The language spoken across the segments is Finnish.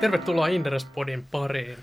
Tervetuloa Inderespodin pariin.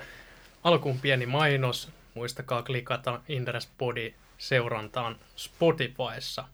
Alkuun pieni mainos. Muistakaa klikata Inderespodi seurantaan Spotifyssa.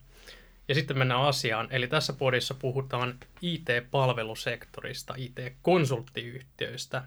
Ja sitten mennään asiaan. Eli tässä podissa puhutaan IT-palvelusektorista, IT-konsulttiyhtiöistä,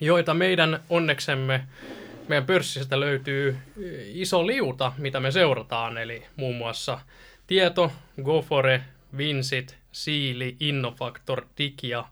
joita meidän onneksemme meidän pörssistä löytyy iso liuta, mitä me seurataan. Eli muun muassa Tieto, Gofore, Vinsit, Siili, Innofactor, Digia,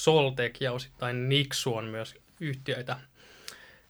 Soltek ja osittain Nixu on myös yhtiöitä,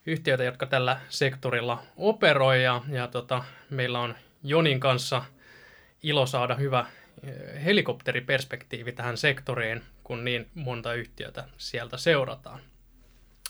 yhtiöitä jotka tällä sektorilla operoi. Ja, ja tota, meillä on Jonin kanssa ilo saada hyvä eh, helikopteriperspektiivi tähän sektoriin, kun niin monta yhtiötä sieltä seurataan.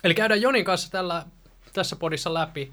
Eli käydään Jonin kanssa tällä, tässä podissa läpi,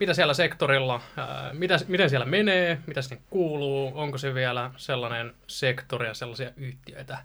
mitä siellä sektorilla, ää, mitä, miten siellä menee, mitä sinne kuuluu, onko se vielä sellainen sektori ja sellaisia yhtiöitä,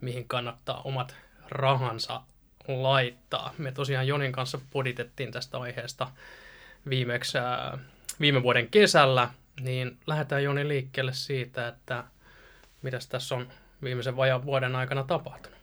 mihin kannattaa omat rahansa laittaa. Me tosiaan Jonin kanssa poditettiin tästä aiheesta viimeksi viime vuoden kesällä, niin lähdetään Joni liikkeelle siitä, että mitä tässä on viimeisen vajan vuoden aikana tapahtunut.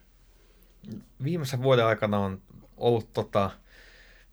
Viimeisen vuoden aikana on ollut tota,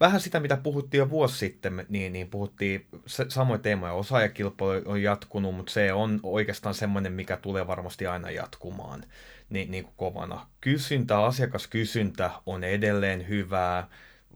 vähän sitä, mitä puhuttiin jo vuosi sitten, niin, niin puhuttiin samoin teemoja. Osaajakilpailu on jatkunut, mutta se on oikeastaan semmoinen, mikä tulee varmasti aina jatkumaan niin, niin kuin kovana. Kysyntä, asiakaskysyntä on edelleen hyvää.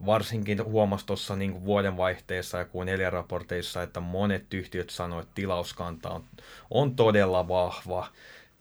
Varsinkin huomasi tuossa niin vuodenvaihteessa ja kuin raporteissa, että monet yhtiöt sanoivat, että tilauskanta on, on todella vahva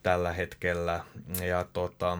tällä hetkellä. Ja tota,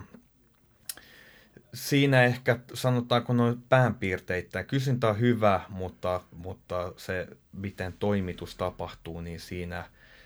siinä ehkä sanotaanko noin päänpiirteitä. Kysyntä on hyvä, mutta, mutta se miten toimitus tapahtuu, niin siinä,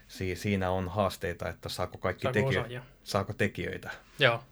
siinä on haasteita, että saako kaikki saako, tekijö, saako tekijöitä. Joo.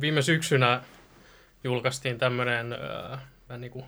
Viime syksynä julkaistiin tämmöinen äh, niin kuin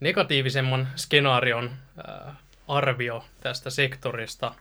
negatiivisemman skenaarion äh, arvio tästä sektorista,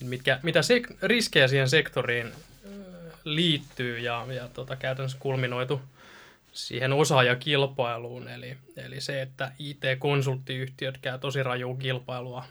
mitkä, mitä sek- riskejä siihen sektoriin liittyy ja, ja tota, käytännössä kulminoitu siihen osaajakilpailuun, eli, eli se, että IT-konsulttiyhtiöt käy tosi rajua kilpailua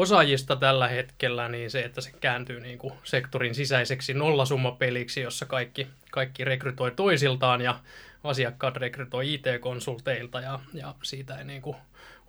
osaajista tällä hetkellä, niin se, että se kääntyy niin kuin sektorin sisäiseksi nollasummapeliksi, jossa kaikki, kaikki rekrytoi toisiltaan ja asiakkaat rekrytoi IT-konsulteilta ja, ja siitä ei niin kuin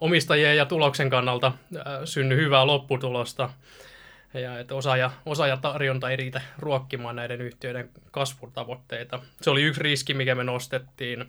omistajien ja tuloksen kannalta ää, synny hyvää lopputulosta ja että osaaja, osaajatarjonta ei riitä ruokkimaan näiden yhtiöiden kasvutavoitteita. Se oli yksi riski, mikä me nostettiin.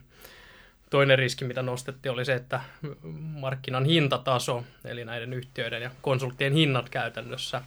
Toinen riski, mitä nostettiin, oli se, että markkinan hintataso, eli näiden yhtiöiden ja konsulttien hinnat käytännössä,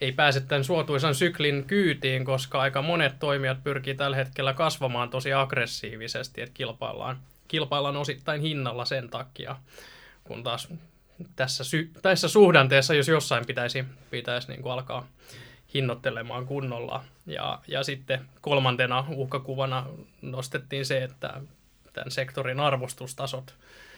ei pääse tämän suotuisan syklin kyytiin, koska aika monet toimijat pyrkii tällä hetkellä kasvamaan tosi aggressiivisesti, että kilpaillaan, kilpaillaan osittain hinnalla sen takia, kun taas tässä, sy- tässä suhdanteessa, jos jossain pitäisi, pitäisi niin kuin alkaa hinnoittelemaan kunnolla. Ja, ja sitten kolmantena uhkakuvana nostettiin se, että tämän sektorin arvostustasot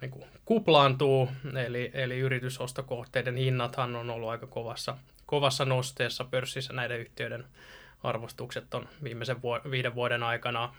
niin kuin kuplaantuu, eli, eli yritysostokohteiden hinnathan on ollut aika kovassa, kovassa nosteessa pörssissä näiden yhtiöiden arvostukset on viimeisen vu- viiden vuoden aikana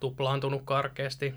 tuplaantunut karkeasti.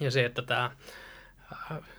Ja se, että tämä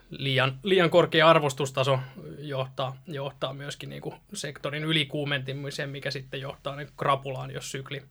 liian, liian korkea arvostustaso johtaa, johtaa myöskin niin kuin sektorin ylikuumentimiseen, mikä sitten johtaa niin krapulaan, jos sykli,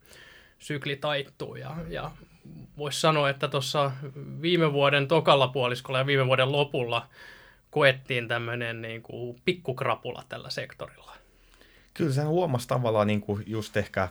sykli taittuu. Ja, ja voisi sanoa, että tuossa viime vuoden tokalla puoliskolla ja viime vuoden lopulla koettiin tämmöinen niin kuin pikkukrapula tällä sektorilla. Kyllä sen huomasi tavallaan niin kuin just ehkä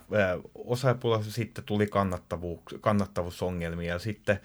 osapuolella sitten tuli kannattavuus, kannattavuusongelmia ja sitten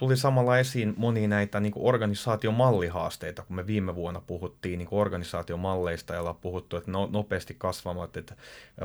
tuli samalla esiin moni näitä niin kuin organisaatiomallihaasteita, kun me viime vuonna puhuttiin niin kuin organisaatiomalleista ja ollaan puhuttu, että no, nopeasti kasvavat, että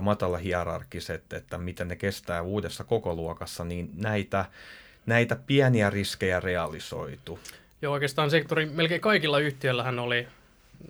matala hierarkiset, että miten ne kestää uudessa kokoluokassa, niin näitä, näitä pieniä riskejä realisoitu. Joo, oikeastaan sektori, melkein kaikilla yhtiöillähän oli,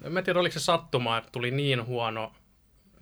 en tiedä oliko se sattuma, että tuli niin huono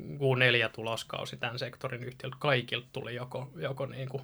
Q4-tuloskausi tämän sektorin yhtiöltä, kaikilta tuli joko, joko niin kuin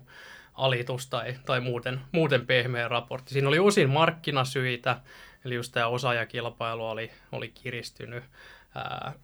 alitus tai, tai muuten, muuten pehmeä raportti. Siinä oli osin markkinasyitä, eli just tämä osaajakilpailu oli, oli kiristynyt,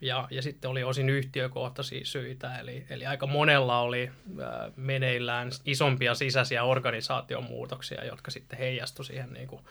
ja, ja sitten oli osin yhtiökohtaisia syitä, eli, eli aika monella oli ää, meneillään isompia sisäisiä organisaatiomuutoksia, jotka sitten heijastu siihen niin kuin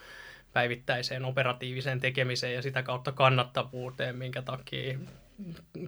päivittäiseen operatiiviseen tekemiseen ja sitä kautta kannattavuuteen, minkä takia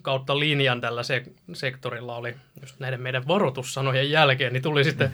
kautta linjan tällä se- sektorilla oli just näiden meidän varoitussanojen jälkeen, niin tuli sitten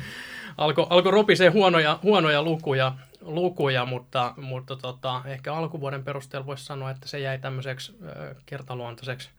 alkoi alko ropisee huonoja, huonoja lukuja, lukuja, mutta, mutta tota, ehkä alkuvuoden perusteella voisi sanoa, että se jäi tämmöiseksi kertaluontoiseksi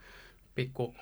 pikku,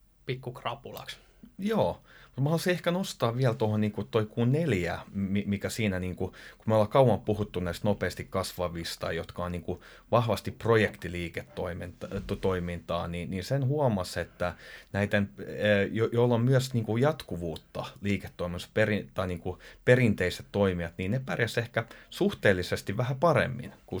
pikkukrapulaksi. Joo, Mä haluaisin ehkä nostaa vielä tuohon niin toi Q4, mikä siinä, niin kuin, kun me ollaan kauan puhuttu näistä nopeasti kasvavista, jotka on niin kuin, vahvasti projektiliiketoimintaa, niin, niin sen huomasi, että näiden, eh, jo, joilla on myös niin kuin jatkuvuutta liiketoiminnassa, perin, tai niin kuin perinteiset toimijat, niin ne pärjäs ehkä suhteellisesti vähän paremmin, kun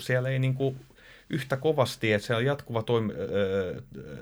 siellä ei niin kuin, yhtä kovasti, että siellä jatkuva toim-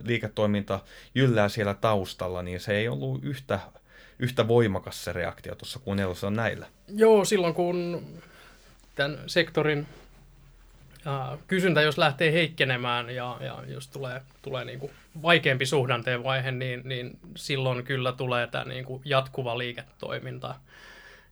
liiketoiminta jyllää siellä taustalla, niin se ei ollut yhtä yhtä voimakas se reaktio tuossa kuin nelosella näillä. Joo, silloin kun tämän sektorin ää, kysyntä, jos lähtee heikkenemään ja, ja jos tulee, tulee niin kuin vaikeampi suhdanteen vaihe, niin, niin silloin kyllä tulee tämä niin kuin jatkuva liiketoiminta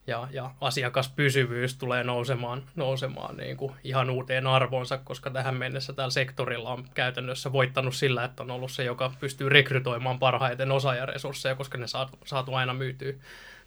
ja, ja asiakaspysyvyys tulee nousemaan, nousemaan niin kuin ihan uuteen arvoonsa, koska tähän mennessä tällä sektorilla on käytännössä voittanut sillä, että on ollut se, joka pystyy rekrytoimaan parhaiten osaajaresursseja, koska ne saatu, saatu aina myytyä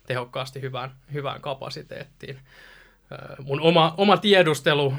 tehokkaasti hyvään, hyvään kapasiteettiin. Mun oma, oma tiedustelu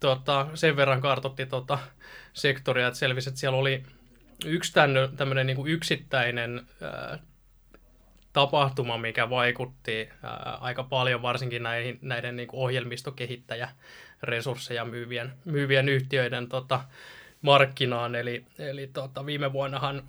tota, sen verran kartotti tota, sektoria, että selvisi, että siellä oli yksi tämmöinen niin yksittäinen tapahtuma, mikä vaikutti ää, aika paljon varsinkin näihin, näiden niin kuin ohjelmistokehittäjäresursseja myyvien, myyvien yhtiöiden tota, markkinaan. Eli, eli tota, viime vuonnahan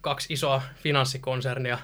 kaksi isoa finanssikonsernia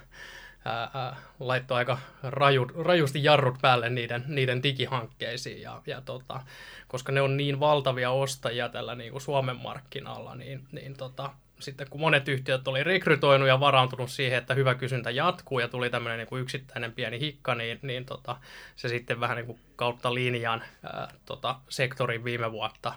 ää, ää, laittoi aika rajut, rajusti jarrut päälle niiden, niiden digihankkeisiin. Ja, ja tota, koska ne on niin valtavia ostajia tällä niin kuin Suomen markkinalla, niin, niin tota, sitten kun monet yhtiöt oli rekrytoinut ja varautunut siihen, että hyvä kysyntä jatkuu ja tuli tämmöinen niin kuin yksittäinen pieni hikka, niin, niin tota, se sitten vähän niin kuin kautta linjan ää, tota, sektorin viime vuotta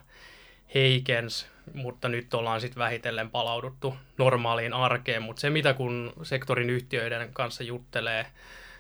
heikens, mutta nyt ollaan sitten vähitellen palauduttu normaaliin arkeen, mutta se mitä kun sektorin yhtiöiden kanssa juttelee,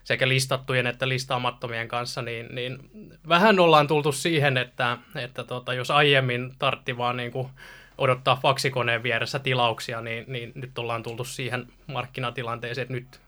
sekä listattujen että listaamattomien kanssa, niin, niin vähän ollaan tultu siihen, että, että tota, jos aiemmin tartti vaan niin kuin odottaa faksikoneen vieressä tilauksia, niin, niin nyt ollaan tultu siihen markkinatilanteeseen, että nyt,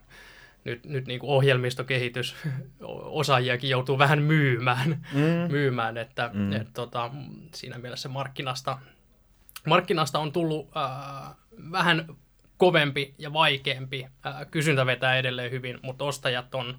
nyt, nyt niin kuin ohjelmistokehitys osaajiakin joutuu vähän myymään, mm. myymään että mm. et, tota, siinä mielessä markkinasta, markkinasta on tullut äh, vähän kovempi ja vaikeampi. Äh, kysyntä vetää edelleen hyvin, mutta ostajat on,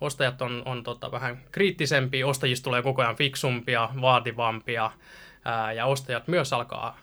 ostajat on, on tota, vähän kriittisempiä, ostajista tulee koko ajan fiksumpia, vaativampia, ja ostajat myös alkaa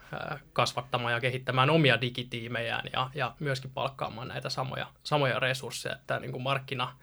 kasvattamaan ja kehittämään omia digitiimejään ja, ja myöskin palkkaamaan näitä samoja, samoja resursseja, että niin kuin markkina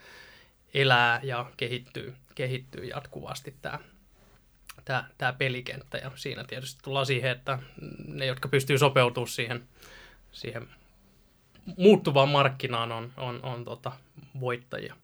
elää ja kehittyy, kehittyy jatkuvasti tämä, tämä, tämä pelikenttä ja siinä tietysti tullaan siihen, että ne, jotka pystyy sopeutumaan siihen, siihen muuttuvaan markkinaan on, on, on tota, voittajia.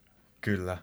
Kyllä.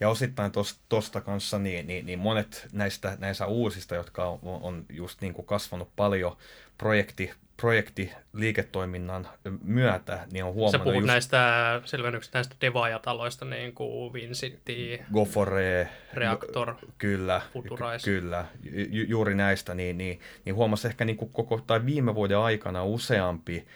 Ja osittain tuosta kanssa niin, niin, niin monet näistä, näistä uusista, jotka on, on just niin kuin kasvanut paljon projekti, projektiliiketoiminnan myötä, niin on huomannut... Sä puhut just... näistä selvennyksistä näistä devaajataloista, niin kuin Vincity, Gofore, Reaktor, kyllä, Futurize. Kyllä, ju, juuri näistä, niin, niin, niin huomasi ehkä niin kuin koko, tai viime vuoden aikana useampi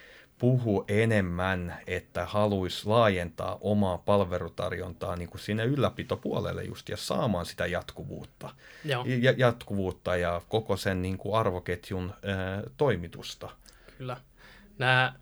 puhu enemmän, että haluaisi laajentaa omaa palvelutarjontaa niin kuin sinne ylläpitopuolelle just ja saamaan sitä jatkuvuutta. Joo. Ja, jatkuvuutta ja koko sen niin kuin arvoketjun ää, toimitusta. Kyllä. Nämä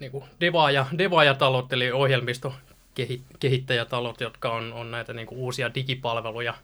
niin kuin devaaja, devaajatalot eli ohjelmistokehittäjätalot, jotka on, on näitä niin kuin uusia digipalveluja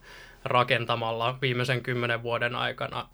rakentamalla viimeisen kymmenen vuoden aikana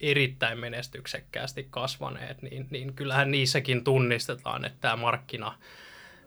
erittäin menestyksekkäästi kasvaneet, niin, niin kyllähän niissäkin tunnistetaan, että tämä markkina,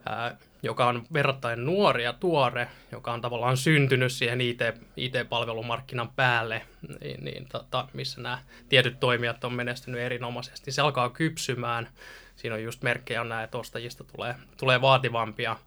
ää, joka on verrattain nuori ja tuore, joka on tavallaan syntynyt siihen IT, IT-palvelumarkkinan päälle, niin, niin tota, missä nämä tietyt toimijat on menestynyt erinomaisesti. Se alkaa kypsymään. Siinä on just merkkejä on näin, että ostajista tulee, tulee vaativampia.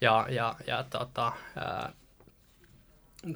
Ja, ja, ja tota, ää,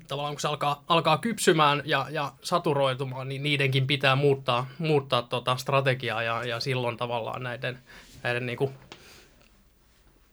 tavallaan kun se alkaa, alkaa kypsymään ja, ja saturoitumaan, niin niidenkin pitää muuttaa, muuttaa tota strategiaa ja, ja silloin tavallaan näiden, näiden niin kuin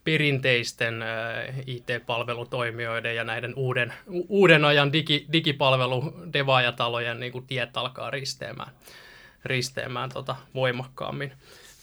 perinteisten IT-palvelutoimijoiden ja näiden uuden, uuden ajan digi, digipalvelu devaajatalojen niin kuin tiet alkaa risteämään, risteämään tota voimakkaammin.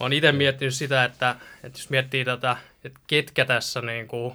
Oon itse miettinyt sitä, että, että jos miettii tätä, että ketkä tässä niin kuin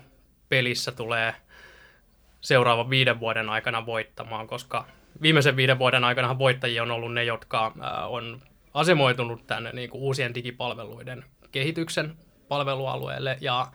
pelissä tulee – seuraavan viiden vuoden aikana voittamaan, koska viimeisen viiden vuoden aikana voittajia on ollut ne, jotka on asemoitunut tänne niin kuin uusien digipalveluiden kehityksen palvelualueelle ja,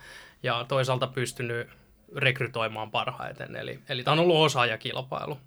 ja toisaalta pystynyt rekrytoimaan parhaiten. Eli, eli tämä on ollut osaajakilpailu.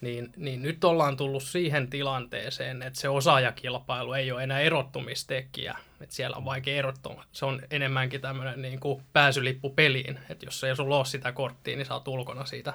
Niin, niin nyt ollaan tullut siihen tilanteeseen, että se osaajakilpailu ei ole enää erottumistekijä. Että siellä on vaikea erottua. Se on enemmänkin tämmöinen niin kuin pääsylippu peliin. Että jos ei sulla ole sitä korttia, niin sä oot ulkona siitä,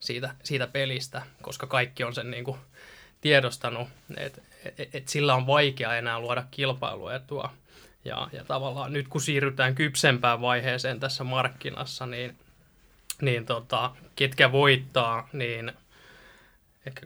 siitä, siitä pelistä, koska kaikki on sen niin kuin tiedostanut, että et, et sillä on vaikea enää luoda kilpailuetua. Ja, ja tavallaan nyt kun siirrytään kypsempään vaiheeseen tässä markkinassa, niin, niin tota, ketkä voittaa, niin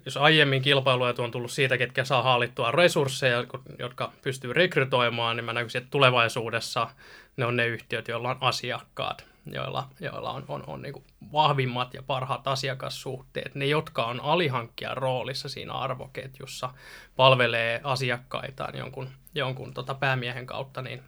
jos aiemmin kilpailuetu on tullut siitä, ketkä saa haalittua resursseja, jotka pystyy rekrytoimaan, niin mä näkisin, että tulevaisuudessa ne on ne yhtiöt, joilla on asiakkaat, joilla, joilla on, on, on niin vahvimmat ja parhaat asiakassuhteet. Ne, jotka on alihankkijan roolissa siinä arvoketjussa, palvelee asiakkaitaan jonkun, jonkun tota päämiehen kautta, niin,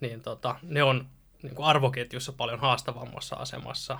niin tota, ne on niin arvoketjussa paljon haastavammassa asemassa.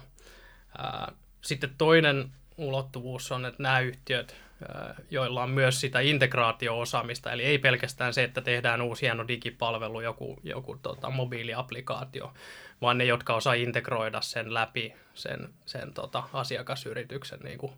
Ää, sitten toinen ulottuvuus on, että nämä yhtiöt, joilla on myös sitä integraatio-osaamista, eli ei pelkästään se, että tehdään uusi hieno digipalvelu, joku, joku tota, mobiiliaplikaatio, vaan ne, jotka osaa integroida sen läpi sen, sen tota, asiakasyrityksen niin kuin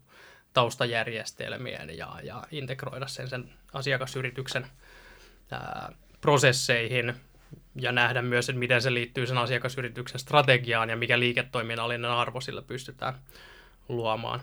taustajärjestelmien ja, ja integroida sen, sen asiakasyrityksen ää, prosesseihin ja nähdä myös, että miten se liittyy sen asiakasyrityksen strategiaan ja mikä liiketoiminnallinen arvo sillä pystytään luomaan.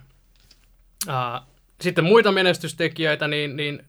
Ää, sitten muita menestystekijöitä, niin, niin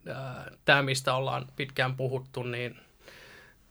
tämä, mistä ollaan pitkään puhuttu, niin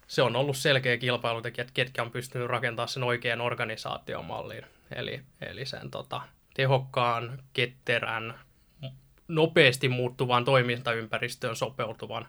se on ollut selkeä kilpailutekijä, että ketkä on pystynyt rakentamaan sen oikean organisaatiomallin. Eli, eli sen tota, tehokkaan, ketterän, nopeasti muuttuvan toimintaympäristöön sopeutuvan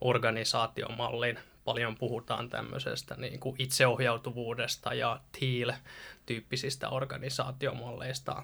organisaatiomallin. Paljon puhutaan tämmöisestä niin kuin itseohjautuvuudesta ja TEAL-tyyppisistä organisaatiomalleista.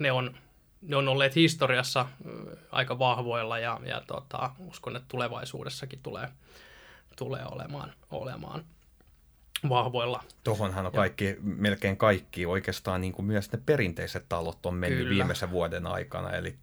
Ne on ne on olleet historiassa aika vahvoilla ja, ja tota, uskon, että tulevaisuudessakin tulee, tulee olemaan, olemaan vahvoilla. Tuohonhan on kaikki, ja. melkein kaikki, oikeastaan niin kuin myös ne perinteiset talot on mennyt Kyllä. viimeisen vuoden aikana, eli,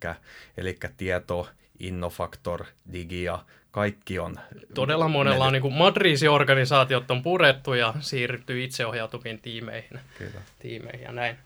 eli tieto, Innofactor, Digi ja kaikki on... Todella monella mennyt. on niin matriisiorganisaatiot on purettu ja siirrytty itseohjautuviin tiimeihin, Kyllä. tiimeihin ja näin.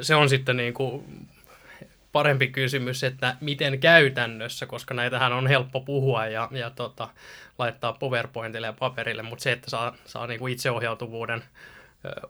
Se on sitten niin kuin parempi kysymys, että miten käytännössä, koska näitähän on helppo puhua ja, ja tota, laittaa PowerPointille ja paperille, mutta se, että saa, saa niinku itseohjautuvuuden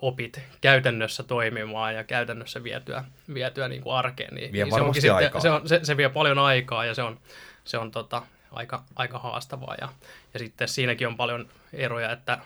opit käytännössä toimimaan ja käytännössä vietyä, vietyä niin kuin arkeen, niin, vie niin se, onkin sitten, se, on, se, se vie paljon aikaa ja se on, se on tota, aika, aika haastavaa. Ja, ja sitten siinäkin on paljon eroja, että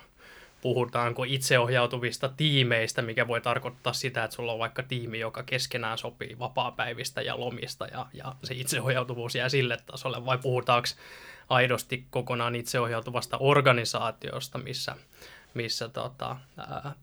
puhutaanko itseohjautuvista tiimeistä, mikä voi tarkoittaa sitä, että sulla on vaikka tiimi, joka keskenään sopii vapaapäivistä ja lomista ja, ja se itseohjautuvuus jää sille tasolle, vai puhutaanko aidosti kokonaan itseohjautuvasta organisaatiosta, missä, missä tota, ää,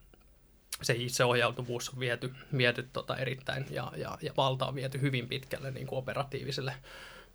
se itseohjautuvuus on viety, viety tota erittäin ja, ja, ja valta on viety hyvin pitkälle niin kuin operatiiviselle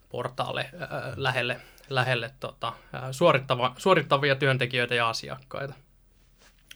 portaalle ää, lähelle, lähelle tota, ää, suorittava, suorittavia työntekijöitä ja asiakkaita.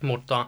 Mutta,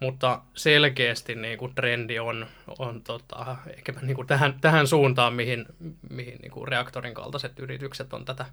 mutta selkeästi niin kuin trendi on, on tota, ehkä niin kuin tähän, tähän suuntaan, mihin, mihin niin kuin reaktorin kaltaiset yritykset on tätä,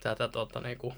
tätä tota, niin kuin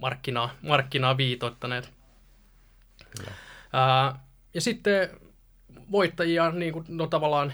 markkinaa, markkinaa viitoittaneet. Ää, ja sitten voittajia, niin kuin, no tavallaan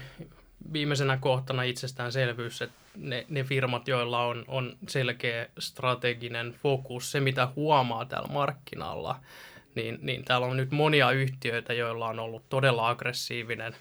viimeisenä kohtana itsestäänselvyys, että ne, ne firmat, joilla on, on selkeä strateginen fokus, se mitä huomaa täällä markkinalla, niin, niin täällä on nyt monia yhtiöitä, joilla on ollut todella aggressiivinen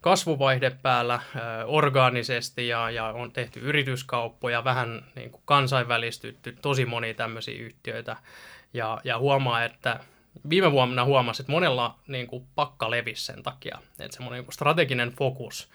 kasvuvaihde päällä ö, orgaanisesti ja, ja on tehty yrityskauppoja, vähän niin kuin kansainvälistytty, tosi moni tämmöisiä yhtiöitä. Ja, ja huomaa, että viime vuonna huomasi, että monella niin kuin pakka levisi sen takia, että semmoinen niin strateginen fokus,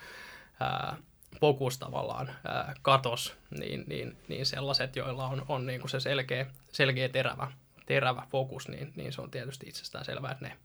ää, fokus tavallaan ää, katos, niin, niin, niin sellaiset, joilla on, on niin kuin se selkeä, selkeä terävä terävä fokus, niin, niin se on tietysti itsestään selvää, että ne,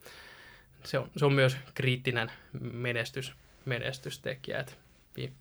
se, on, se on myös kriittinen menestys, menestystekijä. Et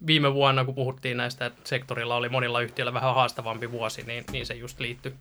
viime vuonna, kun puhuttiin näistä, että sektorilla oli monilla yhtiöillä vähän haastavampi vuosi, niin, niin se just liittyi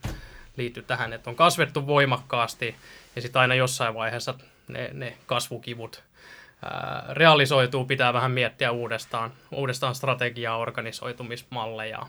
liitty tähän, että on kasvettu voimakkaasti ja sitten aina jossain vaiheessa ne, ne kasvukivut ää, realisoituu, pitää vähän miettiä uudestaan, uudestaan strategiaa, organisoitumismalleja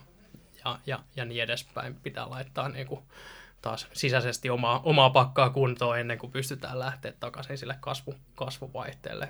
ja, ja, ja niin edespäin. Pitää laittaa niin kuin, taas sisäisesti omaa, omaa pakkaa kuntoon ennen kuin pystytään lähteä takaisin sille kasvu, kasvuvaihteelle.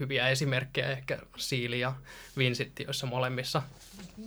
Hyviä esimerkkejä ehkä Siili ja Vinsitti, joissa molemmissa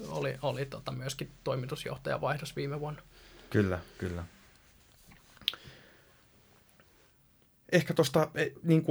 oli, oli tota myöskin toimitusjohtajavaihdos viime vuonna. Kyllä, kyllä. Ehkä tuosta niin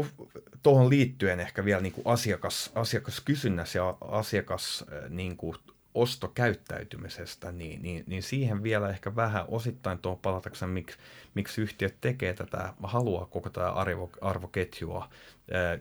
tuohon liittyen ehkä vielä niin kuin asiakas, asiakaskysynnässä ja asiakas niin kuin, ostokäyttäytymisestä, niin, niin, niin siihen vielä ehkä vähän osittain tuohon palatakseni, miksi, miksi yhtiöt tekee tätä, haluaa koko tätä arvo, arvoketjua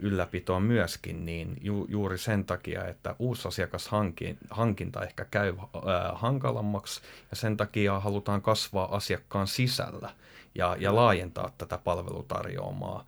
ylläpitoa myöskin, niin ju, juuri sen takia, että uusi asiakashankinta ehkä käy ää, hankalammaksi ja sen takia halutaan kasvaa asiakkaan sisällä ja, ja laajentaa tätä palvelutarjoamaa.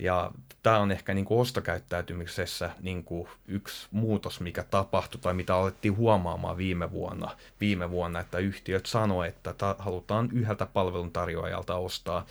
Ja tämä on ehkä niin kuin ostokäyttäytymisessä niin kuin yksi muutos, mikä tapahtui tai mitä alettiin huomaamaan viime vuonna, viime vuonna että yhtiöt sanoivat, että ta- halutaan yhdeltä palveluntarjoajalta ostaa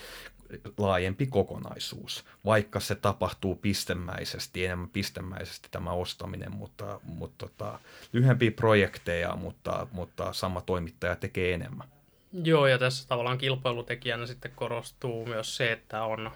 laajempi kokonaisuus, vaikka se tapahtuu pistemäisesti, enemmän pistemäisesti tämä ostaminen, mutta, mutta tota, lyhyempiä projekteja, mutta, mutta sama toimittaja tekee enemmän. Joo, ja tässä tavallaan kilpailutekijänä sitten korostuu myös se, että on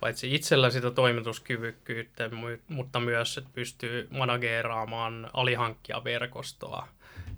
paitsi itsellä sitä toimituskyvykkyyttä, mutta myös, että pystyy manageeraamaan alihankkijaverkostoa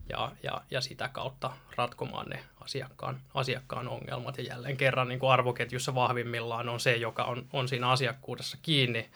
ja, ja, ja sitä kautta ratkomaan ne asiakkaan, asiakkaan ongelmat. Ja jälleen kerran niin kuin arvoketjussa vahvimmillaan on se, joka on, on siinä asiakkuudessa kiinni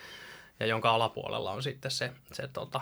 ja jonka alapuolella on sitten se, se tota,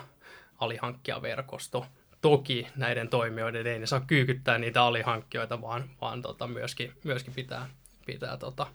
alihankkijaverkosto. Toki näiden toimijoiden ei ne saa kyykyttää niitä alihankkijoita, vaan, vaan tota, myöskin, myöskin pitää, pitää tota,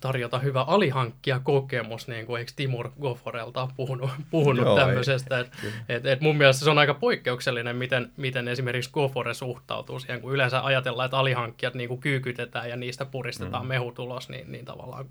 tarjota hyvä alihankkija kokemus, niin kuin eikö Timur Goforelta ole puhunut, puhunut Joo, tämmöisestä. Et, et, et mun mielestä se on aika poikkeuksellinen, miten, miten esimerkiksi Gofore suhtautuu siihen, kun yleensä ajatellaan, että alihankkijat niin kuin kyykytetään ja niistä puristetaan mm. mehutulos, niin, niin tavallaan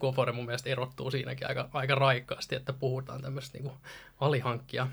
Gofore mun mielestä erottuu siinäkin aika, aika raikkaasti, että puhutaan tämmöistä niin alihankkija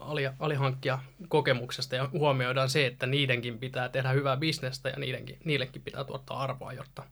ali, alihankkia kokemuksesta ja huomioidaan se, että niidenkin pitää tehdä hyvää bisnestä ja niidenkin, niillekin pitää tuottaa arvoa, jotta,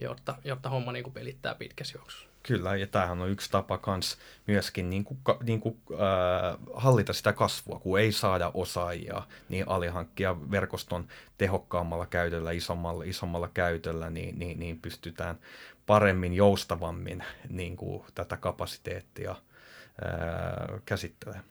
jotta, jotta homma niin kuin pelittää pitkässä juoksussa. Kyllä, ja tämähän on yksi tapa kans myöskin niin kuin, niin kuin, äh, hallita sitä kasvua, kun ei saada osaajia, niin alihankkia verkoston tehokkaammalla käytöllä, isommalla, isommalla käytöllä, niin, niin, niin pystytään paremmin, joustavammin niin kuin, tätä kapasiteettia äh, käsittelemään.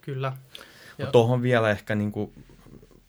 Kyllä. Tuohon vielä ehkä niin kuin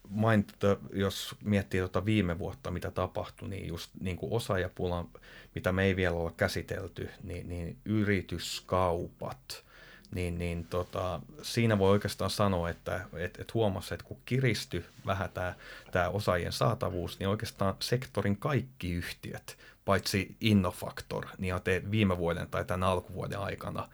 mainita, jos miettii tuota viime vuotta, mitä tapahtui, niin just niin kuin osaajapulan, mitä me ei vielä olla käsitelty, niin, niin yrityskaupat, niin, niin tota, siinä voi oikeastaan sanoa, että et, et huomasi, että kun kiristyi vähän tämä, tämä osaajien saatavuus, niin oikeastaan sektorin kaikki yhtiöt, paitsi Innofactor, niin on viime vuoden tai tämän alkuvuoden aikana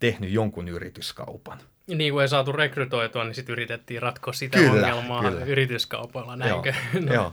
tehnyt jonkun yrityskaupan. Niin kuin ei saatu rekrytoitua, niin sitten yritettiin ratkoa sitä kyllä, ongelmaa kyllä. yrityskaupoilla, näinkö? No. Joo.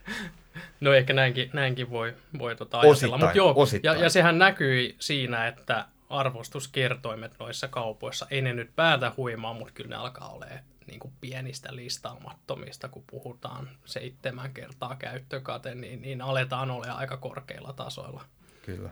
no ehkä näinkin, näinkin voi, voi tota ajatella. Mut joo, osittain. Ja, ja sehän näkyi siinä, että arvostuskertoimet noissa kaupoissa, ei ne nyt päätä huimaa, mutta kyllä ne alkaa olemaan niin kuin pienistä listaamattomista, kun puhutaan seitsemän kertaa käyttökate, niin, niin aletaan olla aika korkeilla tasoilla. Kyllä.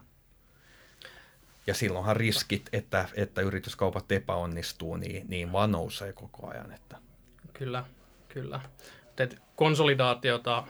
Ja silloinhan riskit, että, että yrityskaupat epäonnistuu, niin, niin vaan nousee koko ajan. Että. Kyllä, kyllä. Et konsolidaatiota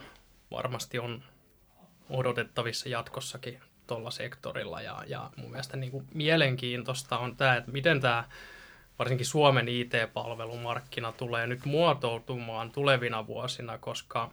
varmasti on odotettavissa jatkossakin tuolla sektorilla. Ja, ja mun mielestä niin kuin mielenkiintoista on tämä, että miten tämä varsinkin Suomen IT-palvelumarkkina tulee nyt muotoutumaan tulevina vuosina, koska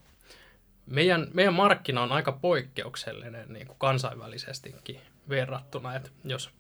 meidän, meidän markkina on aika poikkeuksellinen niin kuin kansainvälisestikin verrattuna. Että jos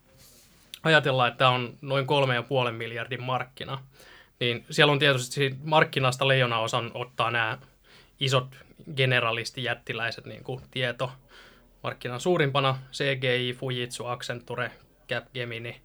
ajatellaan, että on noin 3,5 miljardin markkina, niin siellä on tietysti markkinasta leijona osan ottaa nämä isot generalistijättiläiset niin kuin tieto markkinan suurimpana, CGI, Fujitsu, Accenture, Capgemini.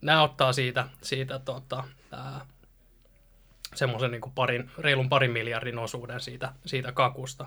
Nämä ottaa siitä, siitä tota, semmoisen niin parin, reilun parin miljardin osuuden siitä, siitä kakusta.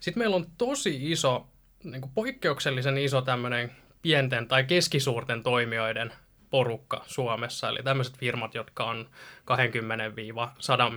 Sitten meillä on tosi iso niin kuin poikkeuksellisen iso tämmöinen pienten tai keskisuurten toimijoiden porukka Suomessa, eli tämmöiset firmat, jotka on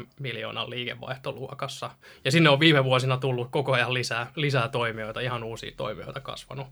20-100 miljoonan liikevaihtoluokassa. Ja sinne on viime vuosina tullut koko ajan lisää, lisää toimijoita, ihan uusia toimijoita kasvanut,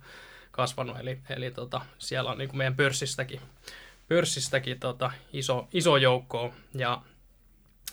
kasvanut, eli, eli tota, siellä on niin kuin meidän pörssistäkin, pörssistäkin tota, iso, iso joukko, ja,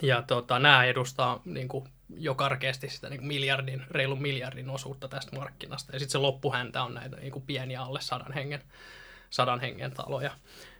ja tota, nämä edustaa niin kuin jo karkeasti sitä niin miljardin, reilun miljardin osuutta tästä markkinasta, ja sitten se loppuhäntä on näitä niin pieniä alle sadan hengen, sadan hengen taloja.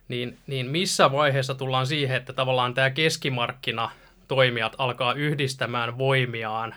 Niin, niin missä vaiheessa tullaan siihen, että tavallaan tämä keskimarkkina toimijat alkaa yhdistämään voimiaan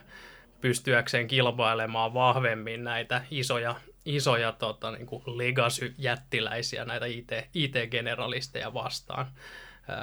pystyäkseen kilpailemaan vahvemmin näitä isoja, isoja tota, niin kuin legacy-jättiläisiä, näitä IT, IT-generalisteja vastaan.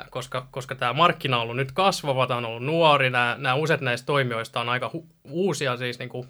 Koska, koska tämä markkina on ollut nyt kasvava, tämä on ollut nuori, nämä, nämä useat näistä toimijoista on aika hu- uusia, siis niin kuin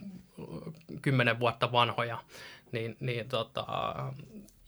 kymmenen vuotta vanhoja, niin, niin tota,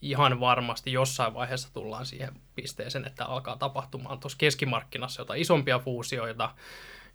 ihan varmasti jossain vaiheessa tullaan siihen pisteeseen, että alkaa tapahtumaan tuossa keskimarkkinassa jotain isompia fuusioita,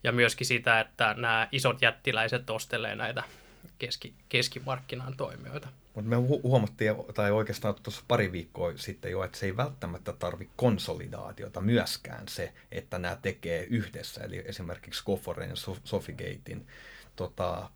ja myöskin sitä, että nämä isot jättiläiset ostelee näitä keski, keskimarkkinan toimijoita. Mutta me huomattiin, tai oikeastaan tuossa pari viikkoa sitten jo, että se ei välttämättä tarvi konsolidaatiota myöskään se, että nämä tekee yhdessä. Eli esimerkiksi Goforen ja Sofigatein tota,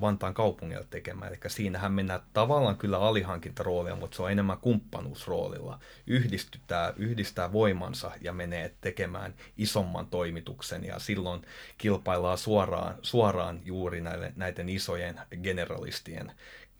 Vantaan kaupungilla tekemään. Eli siinähän mennään tavallaan kyllä alihankintaroolia, mutta se on enemmän kumppanuusroolilla. Yhdistytää, yhdistää voimansa ja menee tekemään isomman toimituksen ja silloin kilpaillaan suoraan, suoraan juuri näille, näiden isojen generalistien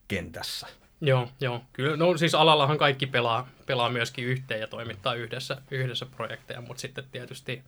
kentässä. Joo, joo. Kyllä, no siis alallahan kaikki pelaa, pelaa myöskin yhteen ja toimittaa yhdessä, yhdessä projekteja, mutta sitten tietysti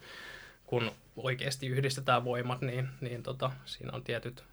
kun oikeasti yhdistetään voimat, niin, niin tota, siinä on tietyt,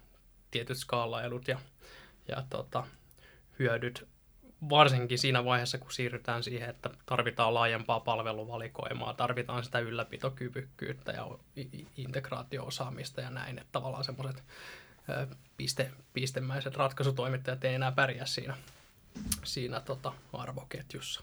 tietyt skaalaedut ja, ja tota, hyödyt, varsinkin siinä vaiheessa, kun siirrytään siihen, että tarvitaan laajempaa palveluvalikoimaa, tarvitaan sitä ylläpitokyvykkyyttä ja integraatio-osaamista ja näin, että tavallaan semmoiset piste, pistemäiset ratkaisutoimittajat ei enää pärjää siinä, siinä tota, arvoketjussa.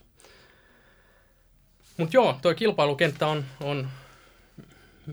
Mutta joo, tuo kilpailukenttä on, on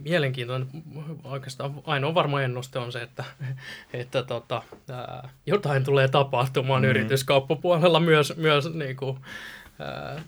mielenkiintoinen. Oikeastaan ainoa varma ennuste on se, että, että tota, ää, jotain tulee tapahtumaan mm. yrityskauppapuolella myös, myös, niin kuin, ää,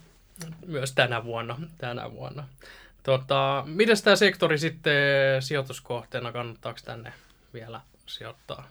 myös tänä vuonna. Tänä vuonna. Tota, miten tämä sektori sitten sijoituskohteena, kannattaako tänne vielä sijoittaa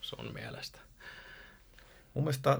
sun mielestä? Mun mielestä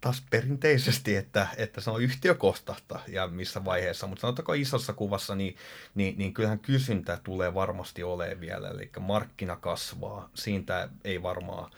taas perinteisesti, että, että se on yhtiökohtaista ja missä vaiheessa, mutta sanotaanko isossa kuvassa, niin, niin, niin kyllähän kysyntä tulee varmasti olemaan vielä, eli markkina kasvaa, siitä ei varmaan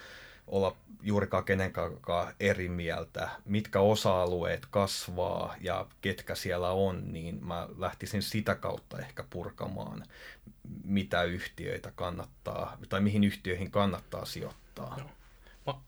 olla juurikaan kenenkään eri mieltä, mitkä osa-alueet kasvaa ja ketkä siellä on, niin mä lähtisin sitä kautta ehkä purkamaan, mitä yhtiöitä kannattaa, tai mihin yhtiöihin kannattaa sijoittaa. Joo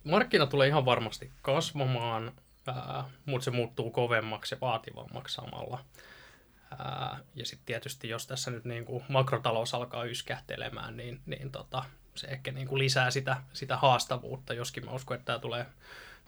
markkina tulee ihan varmasti kasvamaan, ää, mutta se muuttuu kovemmaksi ja vaativammaksi samalla. Ää, ja sitten tietysti, jos tässä nyt niin kuin makrotalous alkaa yskähtelemään, niin, niin tota, se ehkä niin kuin lisää sitä, sitä haastavuutta, joskin mä uskon, että tämä tulee,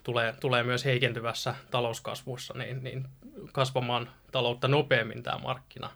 tulee, tulee myös heikentyvässä talouskasvussa, niin, niin kasvamaan taloutta nopeammin tämä markkina.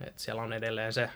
Et siellä on edelleen se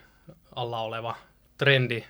alla oleva trendi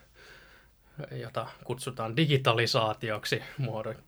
jota kutsutaan digitalisaatioksi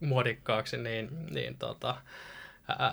muodikkaaksi, niin, niin tota,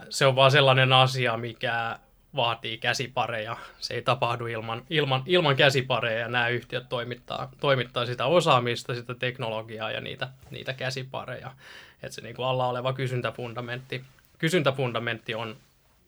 se on vaan sellainen asia, mikä vaatii käsipareja. Se ei tapahdu ilman, ilman, ilman käsipareja ja nämä yhtiöt toimittaa, toimittaa sitä osaamista, sitä teknologiaa ja niitä, niitä käsipareja. Että se niin kuin alla oleva kysyntäfundamentti, kysyntäfundamentti on,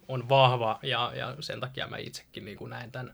on vahva ja, ja sen takia mä itsekin niin kuin näen tämän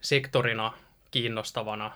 sektorina kiinnostavana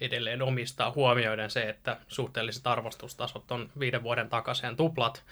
edelleen omistaa huomioiden se, että suhteelliset arvostustasot on viiden vuoden takaisin tuplat.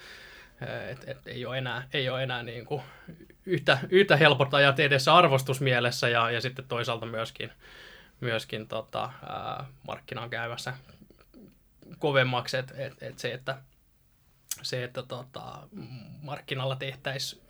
Et, et ei ole enää, ei ole enää niin kuin yhtä, yhtä helpot ajat edessä arvostusmielessä ja, ja sitten toisaalta myöskin, myöskin tota, ää, markkina käymässä kovemmaksi, että et, et se, että se, että tota, markkinalla tehtäisiin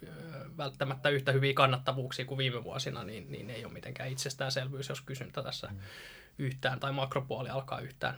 välttämättä yhtä hyviä kannattavuuksia kuin viime vuosina, niin, niin ei ole mitenkään itsestäänselvyys, jos kysyntä tässä mm yhtään, tai makropuoli alkaa yhtään,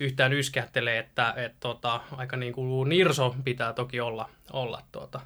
yhtään yskähtelee, että et, tota, aika niin kuin nirso pitää toki olla, olla tuota,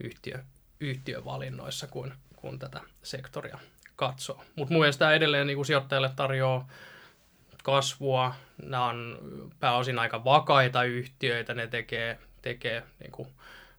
yhtiö, yhtiövalinnoissa, kun, kun tätä sektoria katsoo. Mutta mun mielestä edelleen niin kuin sijoittajalle tarjoaa kasvua. Nämä on pääosin aika vakaita yhtiöitä, ne tekee, tekee niin kuin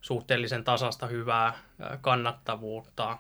suhteellisen tasasta hyvää kannattavuutta.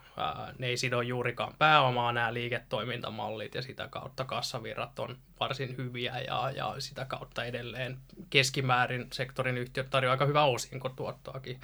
Ne ei sido juurikaan pääomaa nämä liiketoimintamallit ja sitä kautta kassavirrat on varsin hyviä ja, ja sitä kautta edelleen keskimäärin sektorin yhtiöt tarjoaa aika hyvää osinkotuottoakin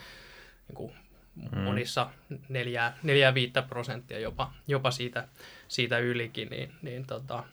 niin kuin mm. monissa neljää, neljää viittä prosenttia jopa, jopa siitä, siitä ylikin, niin, niin tota,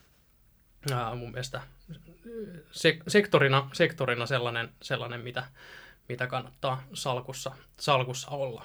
ää, mun mielestä se, sektorina, sektorina sellainen, sellainen mitä, mitä kannattaa salkussa, salkussa olla.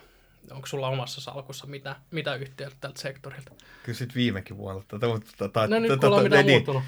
Onko sulla omassa salkussa mitä, mitä yhtiöitä tältä sektorilta? Kysyt viimekin vuonna. Tätä, tätä, no nyt kuulla mitä muuttunut.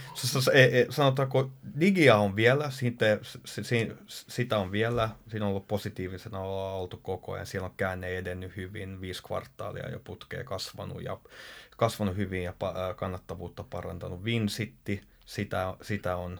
Sanotaanko, digia on vielä, siitä, sitä on vielä, siinä on ollut positiivisena oltu koko ajan. Siellä on käänne edennyt hyvin, viisi kvartaalia jo putkeen kasvanut ja kasvanut hyvin ja kannattavuutta parantanut. Vinsitti, sitä, sitä on,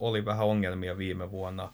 oli vähän ongelmia viime vuonna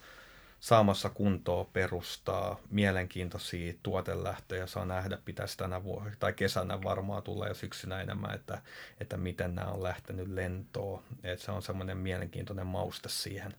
saamassa kuntoa perustaa, mielenkiintoisia tuotelähtöjä saa nähdä, pitäisi tänä vuonna tai kesänä varmaan tulee syksynä enemmän, että, että miten nämä on lähtenyt lentoon. Että se on semmoinen mielenkiintoinen mauste siihen,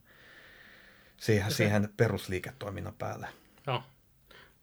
siihen, siihen perusliiketoiminnan päälle. Joo.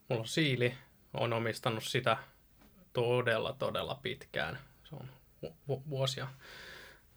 Mulla on Siili, on omistanut sitä todella, todella pitkään. Se on vu- vuosia,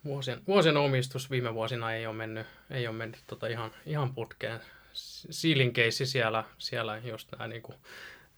vuosien, vuosien omistus. Viime vuosina ei ole mennyt, ei ole mennyt tota ihan, ihan putkeen Siilin keissi siellä, siellä just nämä niin kuin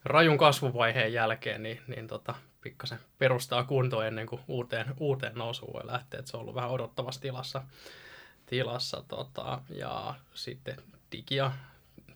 rajun kasvuvaiheen jälkeen, niin, niin tota, pikkasen perustaa kuntoon ennen kuin uuteen, uuteen nousuun voi lähteä. se on ollut vähän odottavassa tilassa. tilassa tota, ja sitten Digia,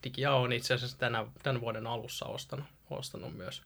Digia on itse asiassa tänä, tämän vuoden alussa ostanut, ostanut myös,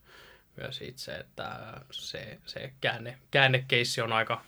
myös itse, että se, se käänne, käännekeissi on aika,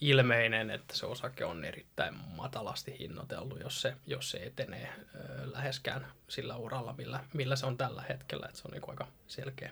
ilmeinen, että se osake on erittäin matalasti hinnoiteltu, jos se, jos se etenee ö, läheskään sillä uralla, millä, millä se on tällä hetkellä. Että se on niin aika selkeä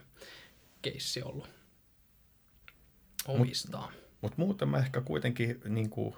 keissi ollut omistaa. Mutta mut muuten mä ehkä kuitenkin niin kuin,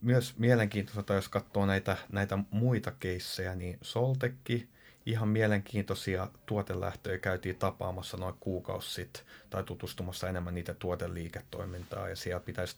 myös mielenkiintoista, jos katsoo näitä, näitä muita keissejä, niin Soltekki, ihan mielenkiintoisia tuotelähtöjä käytiin tapaamassa noin kuukausi sitten tai tutustumassa enemmän niitä tuoteliiketoimintaa ja siellä pitäisi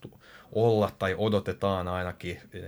olla tai odotetaan ainakin e,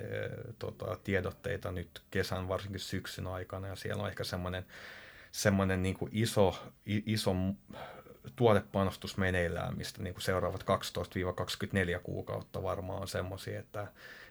tota, tiedotteita nyt kesän varsinkin syksyn aikana ja siellä on ehkä semmoinen semmoinen niin iso, iso tuotepanostus meneillään, mistä niin kuin seuraavat 12-24 kuukautta varmaan on semmoisia, että,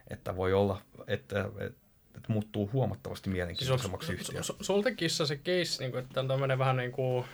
että voi olla, että, että että muuttuu huomattavasti mielenkiintoisemmaksi siis yhtiö. Soltekissa se case, niin kuin, että on tämmöinen vähän niin kuin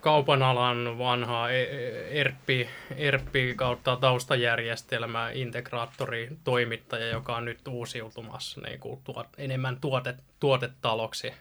kaupan alan vanha e- ERPI, ERPI kautta taustajärjestelmä, integraattori, toimittaja, joka on nyt uusiutumassa niin kuin tuot, enemmän tuote, tuotetaloksi.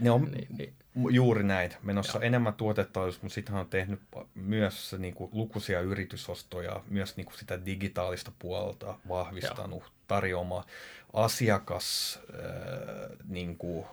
Ne on niin, niin. juuri näin. Menossa Joo. enemmän tuotetalous, mutta sitten on tehnyt myös niin kuin, lukuisia yritysostoja, myös niin kuin, sitä digitaalista puolta vahvistanut, Joo. Tarjoamaan asiakas, äh, niin kuin,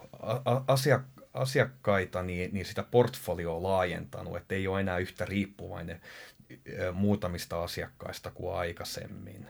a, asiak, asiakkaita, niin, niin sitä portfolioa laajentanut, että ei ole enää yhtä riippuvainen äh, muutamista asiakkaista kuin aikaisemmin.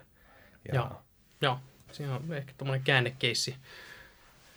Ja... Joo, Joo. siinä on ehkä tuommoinen käännekeissi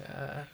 äh,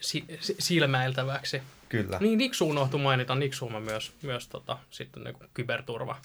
si, silmäiltäväksi. Kyllä. Niin Niksu unohtui mainita, Niksu on myös, myös tota, sitten niin kyberturva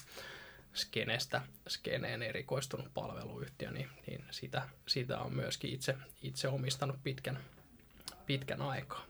skenestä, skeneen erikoistunut palveluyhtiö, niin, niin sitä, sitä on myöskin itse, itse omistanut pitkän, pitkän aikaa.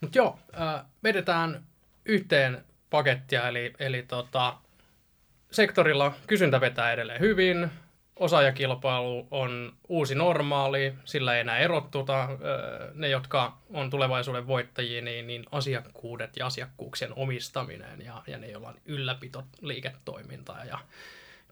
Mutta joo, äh, vedetään yhteen pakettia, eli, eli tota, sektorilla kysyntä vetää edelleen hyvin, osaajakilpailu on uusi normaali, sillä ei enää erottuta. Ne, jotka on tulevaisuuden voittajia, niin, niin asiakkuudet ja asiakkuuksien omistaminen ja, ja ne, joilla on ylläpito liiketoimintaa ja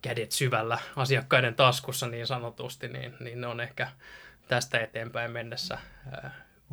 kädet syvällä asiakkaiden taskussa niin sanotusti, niin, niin ne on ehkä tästä eteenpäin mennessä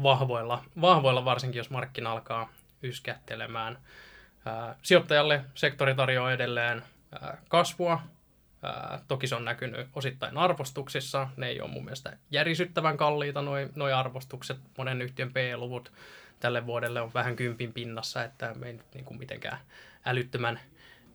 vahvoilla, vahvoilla, varsinkin jos markkina alkaa yskättelemään. Sijoittajalle sektori tarjoaa edelleen kasvua, Toki se on näkynyt osittain arvostuksissa. Ne ei ole mun mielestä järisyttävän kalliita noin noi arvostukset. Monen yhtiön P-luvut tälle vuodelle on vähän kympin pinnassa, että me ei nyt niin kuin mitenkään älyttömän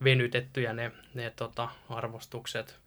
venytettyjä ne, ne tota, arvostukset.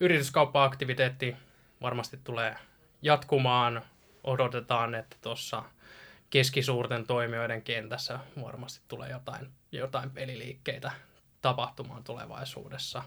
Yrityskauppa-aktiviteetti varmasti tulee jatkumaan. Odotetaan, että tuossa keskisuurten toimijoiden kentässä varmasti tulee jotain, jotain peliliikkeitä tapahtumaan tulevaisuudessa.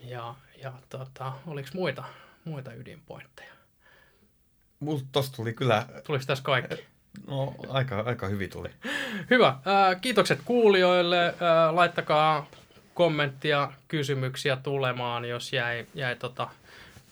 Ja, ja tota, oliko muita, muita ydinpointteja? Mulla tosta tuli kyllä... Tuliko tässä kaikki? No, aika, aika hyvin tuli. Hyvä. Äh, kiitokset kuulijoille. Äh, laittakaa kommenttia, kysymyksiä tulemaan, jos jäi, jäi tota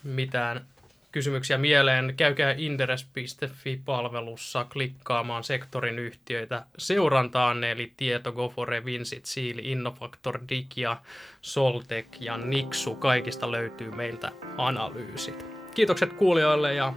mitään kysymyksiä mieleen, käykää interes.fi-palvelussa klikkaamaan sektorin yhtiöitä seurantaan, eli Tieto, Gofore, Vincit, Siili, Innofactor, Digia, Soltek ja Nixu. Kaikista löytyy meiltä analyysit. Kiitokset kuulijoille ja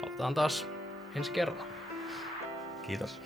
palataan taas ensi kerralla. Kiitos.